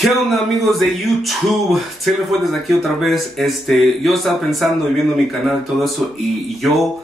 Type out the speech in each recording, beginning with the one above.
¿Qué onda amigos de YouTube? Taylor fue desde aquí otra vez. Este, yo estaba pensando y viendo mi canal y todo eso y yo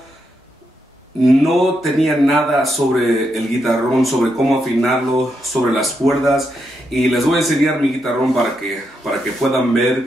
no tenía nada sobre el guitarrón, sobre cómo afinarlo, sobre las cuerdas y les voy a enseñar mi guitarrón para que, para que puedan ver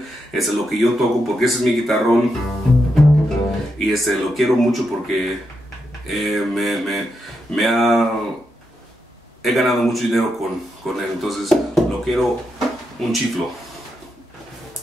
lo que yo toco porque ese es mi guitarrón y ese lo quiero mucho porque eh, me, me, me ha he ganado mucho dinero con, con él entonces lo quiero un chiflo.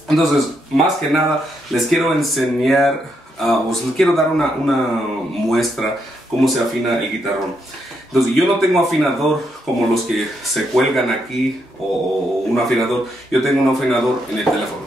Entonces, más que nada, les quiero enseñar, uh, os les quiero dar una, una, muestra cómo se afina el guitarrón. Entonces, yo no tengo afinador como los que se cuelgan aquí o, un afinador. Yo tengo un afinador en el teléfono.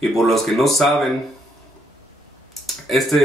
Y por los que no saben, esta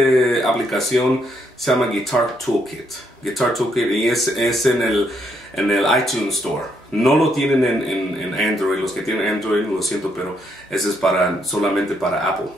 aplicación se llama Guitar Toolkit. Guitar Toolkit y es, es en, el, en el iTunes Store. No lo tienen en, Android, los que tienen Android lo siento, pero ese es para, solamente para Apple.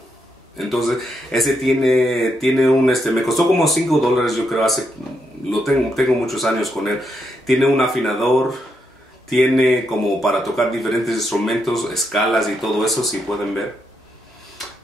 Entonces, ese tiene, tiene un, este, me costó como 5 dólares, yo creo, hace, lo tengo, tengo muchos años con él. Tiene un afinador, tiene como para tocar diferentes instrumentos, escalas y todo eso, si pueden ver.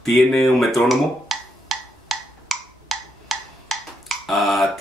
Tiene un metrónomo.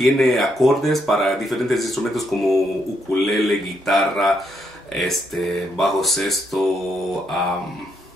Tiene acordes para diferentes instrumentos como ukulele, guitarra, este, bajo sexto,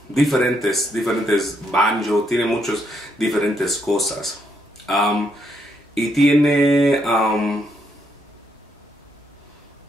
diferentes, diferentes banjo, tiene muchas diferentes cosas. y tiene,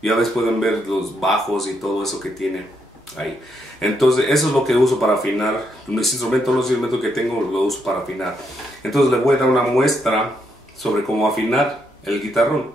ya ves, pueden ver los bajos y todo eso que tiene ahí. Entonces, eso es lo que uso para afinar. Mis instrumentos, los instrumentos que tengo, los uso para afinar. Entonces, les voy a dar una muestra sobre cómo afinar el guitarrón.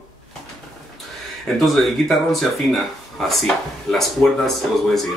Entonces, el guitarrón se afina así. Las cuerdas, los voy a decir.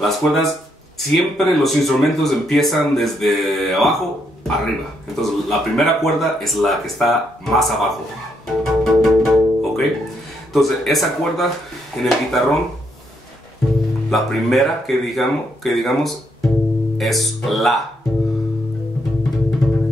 Las cuerdas, siempre los instrumentos empiezan desde abajo arriba. Entonces la primera cuerda es la que está más abajo. ¿Ok? Entonces esa cuerda en el guitarrón, la primera que digamos, que digamos es la.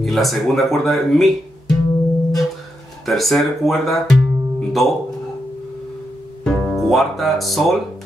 Y la segunda cuerda es mi. Tercera cuerda, do cuarta sol,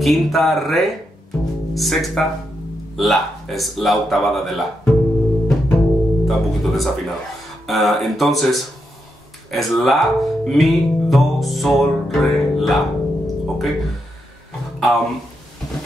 quinta re, sexta la, es la octavada de la. Está un poquito desafinado. Uh, entonces, es la, mi, do, sol, re, la. ¿Ok? Um,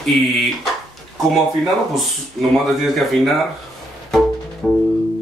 y como afinado, pues nomás le tienes que afinar.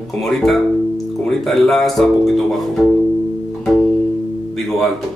Como ahorita, ahorita el la está un poquito bajo. Digo alto.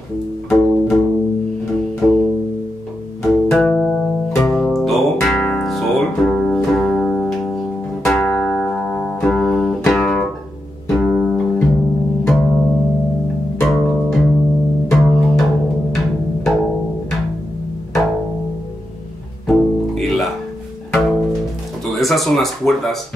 esas son las cuerdas.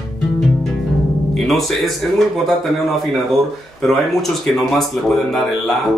Y no sé, es, es, muy importante tener un afinador, pero hay muchos que nomás le pueden dar el La.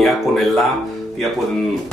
Ya con el La, ya pueden.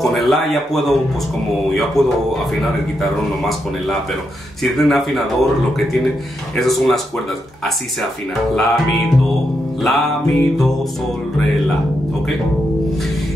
Con el La ya puedo, pues como ya puedo afinar el guitarrón nomás con el La, pero si tienen afinador, lo que tiene, esas son las cuerdas. Así se afina: La, Mi, Do, La, Mi, Do, Sol, Re, La. ¿Ok?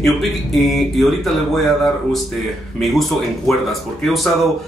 Y, y, ahorita les voy a dar este, mi gusto en cuerdas, porque he usado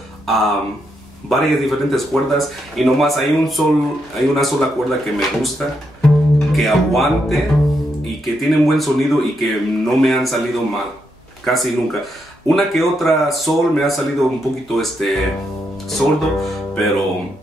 varias diferentes cuerdas y nomás hay, un sol, hay una sola cuerda que me gusta, que aguante y que tiene un buen sonido y que no me han salido mal, casi nunca. Una que otra sol me ha salido un poquito este sordo, pero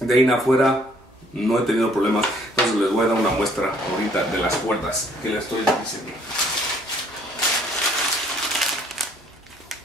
de ahí en afuera no he tenido problemas. Entonces les voy a dar una muestra ahorita de las cuerdas que les estoy diciendo.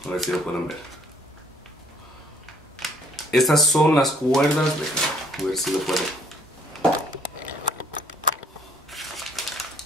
A ver si lo pueden ver. Estas son las cuerdas. A ver si lo puedo.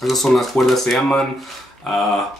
Estas son las cuerdas, se llaman ah,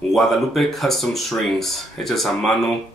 Guadalupe Custom Strings, hechas a mano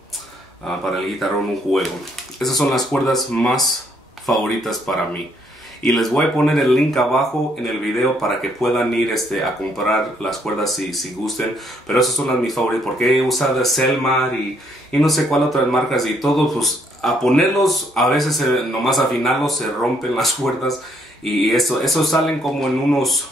ah, para el guitarrón un juego. Esas son las cuerdas más favoritas para mí. Y les voy a poner el link abajo en el video para que puedan ir este, a comprar las cuerdas si, si gusten. Pero esas son las mis favoritas porque he usado Selmar y, y no sé cuál otras marcas y todo pues a ponerlos, a veces nomás afinarlos se rompen las cuerdas y eso, esos salen como en unos,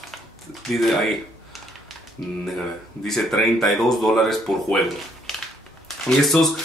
dice ahí, dice 32 dólares por juego. Y estos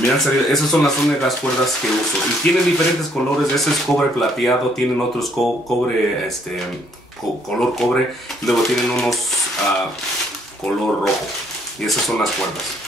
me han salido, esas son las únicas cuerdas que uso. Y tienen diferentes colores, ese es cobre plateado, tienen otros cobre, este, color cobre, luego tienen unos uh, color rojo. Y esas son las cuerdas.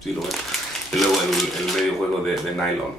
Sí, lo ven. Y luego el, el medio juego de, de nylon.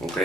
Ok.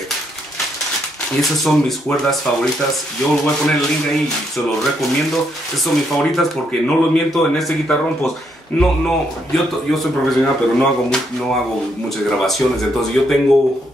Y esas son mis cuerdas favoritas. Yo voy a poner el link ahí y se los recomiendo. Esas son mis favoritas porque no lo miento en este guitarrón, pues no, no, yo, yo soy profesional, pero no hago, no hago muchas grabaciones. Entonces yo tengo,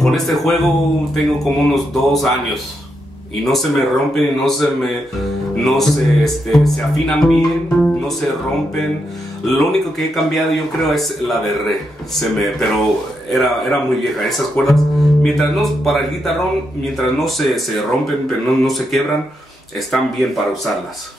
con este juego tengo como unos dos años y no se me rompen, no se me, no se, este, se afinan bien, no se rompen. Lo único que he cambiado yo creo es la de re, se me, pero era, era muy vieja. Esas cuerdas, mientras no, para el guitarrón, mientras no se, se rompen, pero no, no se quebran, están bien para usarlas.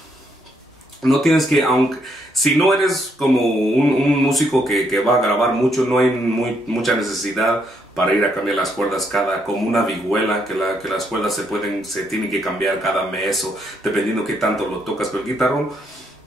No tienes que, aunque si no eres como un, músico que, va a grabar mucho, no hay mucha necesidad para ir a cambiar las cuerdas cada, como una vihuela, que, la, que las cuerdas se pueden, se tienen que cambiar cada mes o dependiendo qué tanto lo tocas con el guitarrón,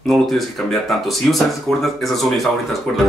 no lo tienes que cambiar tanto. Si usas esas cuerdas, esas son mis favoritas cuerdas.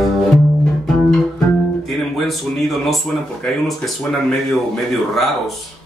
Tienen buen sonido, no suenan porque hay unos que suenan medio, medio raros.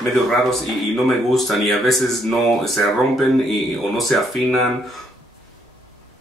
medio raros y, no me gustan y a veces no se rompen o no se afinan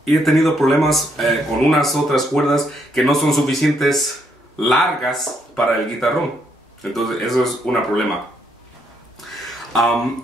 y he tenido problemas eh, con unas otras cuerdas que no son suficientes largas para el guitarrón. Entonces eso es un problema.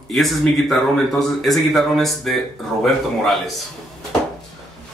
Y ese es mi guitarrón, entonces ese guitarrón es de Roberto Morales.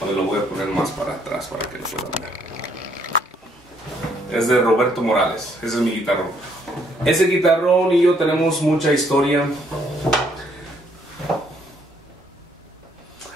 Ahora lo voy a poner más para atrás para que lo puedan ver. Es de Roberto Morales, ese es mi guitarrón. Ese guitarrón y yo tenemos mucha historia.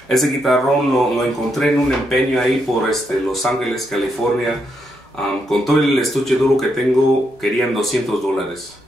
Ese guitarrón lo, encontré en un empeño ahí por este, Los Ángeles, California. con todo el estuche duro que tengo, querían 200 dólares.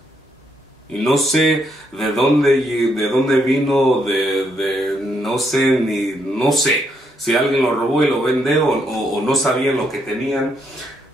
Y no sé de dónde, de dónde vino, de, no sé, ni no sé si alguien lo robó y lo vendió o, no sabían lo que tenían.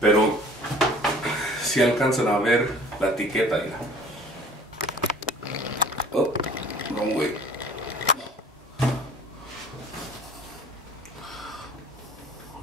Pero si alcanzan a ver la etiqueta, ya. Oh, wrong way.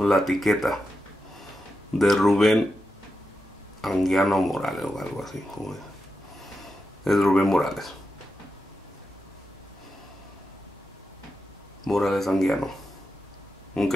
la etiqueta de Rubén Anguiano Morales o algo así. es? Rubén Morales. Morales Anguiano. Ok.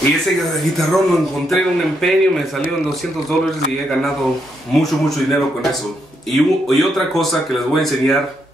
Y ese guitarrón lo encontré en un empeño, me salieron 200 dólares y he ganado mucho, mucho dinero con eso. Y, y otra cosa que les voy a enseñar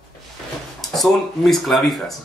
son mis clavijas.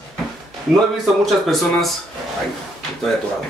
No he visto muchas personas... Ay, estoy atorado.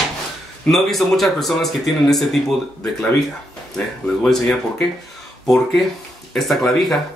No he visto muchas personas que tienen este tipo de clavija. ¿eh? Les voy a enseñar por qué. Porque esta clavija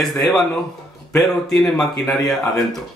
es de ébano, pero tiene maquinaria adentro.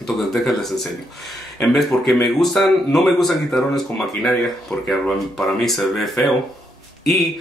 Entonces, déjenles enseño. En vez, porque me gustan, no me gustan guitarrones con maquinaria, porque para mí se ve feo. Y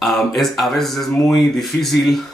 um, es, a veces es muy difícil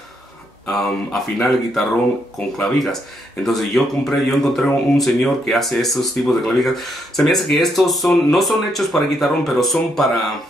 afinar el guitarrón con clavijas. Entonces yo compré, yo encontré un, señor que hace estos tipos de clavijas. Se me hace que estos son, no son hechos para guitarrón, pero son para,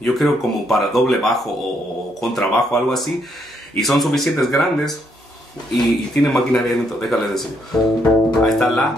yo creo como para doble bajo o, contrabajo, algo así. Y son suficientes grandes y, y tienen maquinaria dentro. Déjales decir. Ahí está la.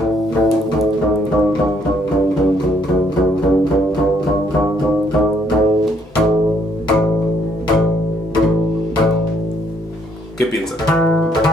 clavijas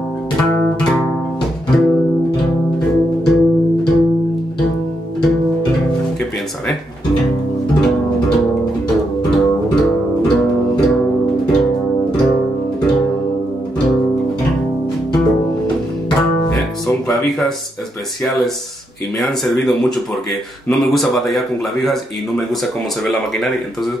especiales y me han servido mucho porque no me gusta batallar con clavijas y no me gusta cómo se ve la maquinaria. Entonces,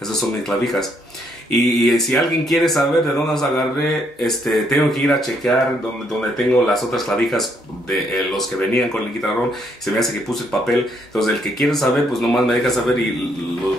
esas son mis clavijas. Y, si alguien quiere saber de dónde las agarré, este, tengo que ir a chequear donde, donde tengo las otras clavijas de eh, los que venían con el guitarrón. Se me hace que puse el papel. Entonces, el que quiere saber, pues nomás me deja saber y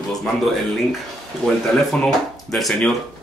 los mando el link o el teléfono del señor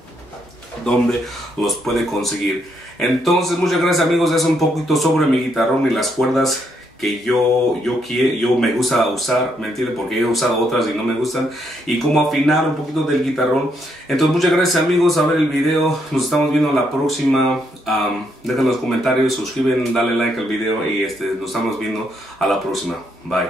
donde los puede conseguir. Entonces, muchas gracias amigos, es un poquito sobre mi guitarrón y las cuerdas que yo, yo, quiero, yo me gusta usar, ¿me entiendes? Porque he usado otras y no me gustan. Y cómo afinar un poquito del guitarrón. Entonces, muchas gracias amigos a ver el video. Nos estamos viendo la próxima. Um, dejen los comentarios, suscriben, dale like al video y este, nos estamos viendo a la próxima. Bye.